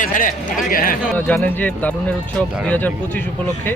আপনারা জানেন যে তারুণের উৎসব দুই হাজার পঁচিশ উপলক্ষে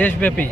দেশব্যাপী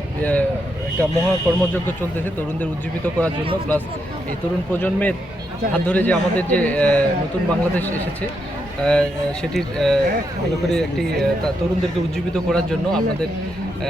একটা মহা কর্মযজ্ঞ চলতেছে তরুণদের উজ্জীবিত করার জন্য। প্লাস এই তরুণ প্রজন্মের হাত ধরে যে আমাদের যে নতুন বাংলাদেশ এসেছে সেটির ভালো করে একটি তরুণদেরকে উজ্জীবিত করার জন্য আহ,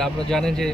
আপনারা জানেন যে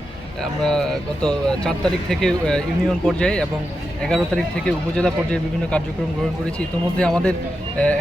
আমরা গত চার তারিখ থেকে ইউনিয়ন পর্যায়ে এবং এগারো তারিখ থেকে উপজেলা পর্যায়ে বিভিন্ন কার্যক্রম গ্রহণ করেছি। ইতিমধ্যে আমাদের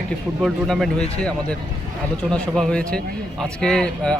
একটি ফুটবল টুর্নামেন্ট হয়েছে আমাদের আলোচনা সভা হয়েছে। আজকে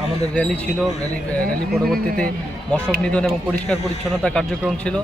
আমাদের র্যালি ছিল র্যালি র্যালি পরবর্তীতে মশক নিধন এবং পরিষ্কার পরিচ্ছন্নতা কার্যক্রম ছিল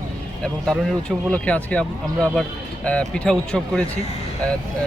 এবং তারুণের উৎসব উপলক্ষে আজকে আমরা আবার পিঠা উৎসব করেছি।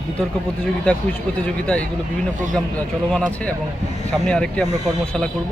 বিতর্ক প্রতিযোগিতা কুইজ প্রতিযোগিতা, এগুলো বিভিন্ন প্রোগ্রাম চলমান আছে এবং সামনে আরেকটি আমরা কর্মশালা করব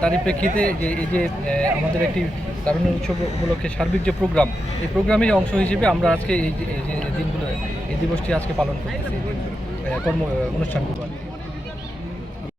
তারই প্রেক্ষিতে যে এই যে আমাদের একটি তারুণের উৎসব উপলক্ষে সার্বিক যে প্রোগ্রাম এই প্রোগ্রামের অংশ হিসেবে আমরা আজকে এই যে দিনগুলো, এই দিবসটি আজকে পালন করতেছি কর্ম অনুষ্ঠানগুলো।